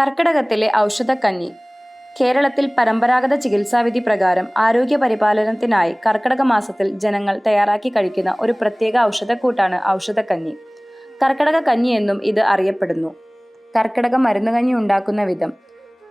കർക്കിടകത്തിലെ ഔഷധക്കഞ്ഞി. കേരളത്തിൽ പരമ്പരാഗത ചികിത്സാവിധി പ്രകാരം ആരോഗ്യ പരിപാലനത്തിനായി കർക്കിടക മാസത്തിൽ ജനങ്ങൾ തയ്യാറാക്കി കഴിക്കുന്ന ഒരു പ്രത്യേക ഔഷധക്കൂട്ടാണ് ഔഷധക്കഞ്ഞി. കർക്കിടക കഞ്ഞി എന്നും ഇത് അറിയപ്പെടുന്നു. കർക്കിടക മരുന്നുകഞ്ഞി ഉണ്ടാക്കുന്ന വിധം.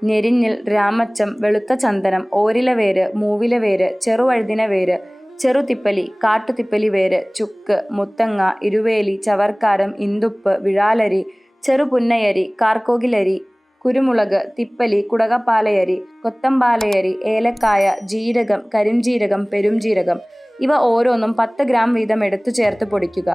ഞെരിഞ്ഞിൽ രാമച്ചം വെളുത്ത ചന്ദനം ഓരില വേര് മൂവില വേര് ചെറുവഴുതിന വേര് ചെറുതിപ്പലി കാട്ടുതിപ്പലി വേര് ചുക്ക് മുത്തങ്ങ ഇരുവേലി ചവർക്കാരം ഇന്തുപ്പ് വിഴാലരി ചെറുപുന്നയരി കാർക്കോകിലരി കുരുമുളക് തിപ്പലി കുടകപ്പാലയരി കൊത്തമ്പാലയരി ഏലക്കായ ജീരകം കരിംജീരകം പെരുംജീരകം. ഇവ ഓരോന്നും പത്ത് ഗ്രാം വീതം എടുത്തു ചേർത്ത് പൊടിക്കുക.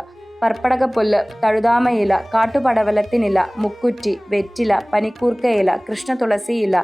പർപ്പടകപ്പുല്ല് തഴുതാമയില കാട്ടുപടവലത്തിനില മുക്കുറ്റി വെറ്റില പനിക്കൂർക്കയില കൃഷ്ണതുളസിയില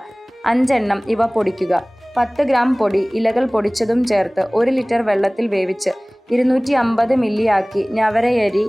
അഞ്ചെണ്ണം ഇവ പൊടിക്കുക. പത്ത് ഗ്രാം പൊടി ഇലകൾ പൊടിച്ചതും ചേർത്ത് ഒരു ലിറ്റർ വെള്ളത്തിൽ വേവിച്ച് ഇരുന്നൂറ്റി അമ്പത് മില്ലിയാക്കി ഞവരയരി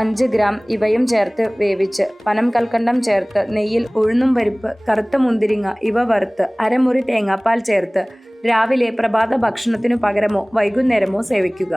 അഞ്ച് ഗ്രാം ഇവയും ചേർത്ത് വേവിച്ച് പനം കൽക്കണ്ടം ചേർത്ത് നെയ്യിൽ ഉഴുന്നും പരിപ്പ് കറുത്ത മുന്തിരിങ്ങ ഇവ വറുത്ത് അരമുറി തേങ്ങാപ്പാൽ ചേർത്ത് രാവിലെ പ്രഭാത ഭക്ഷണത്തിനു പകരമോ വൈകുന്നേരമോ സേവിക്കുക.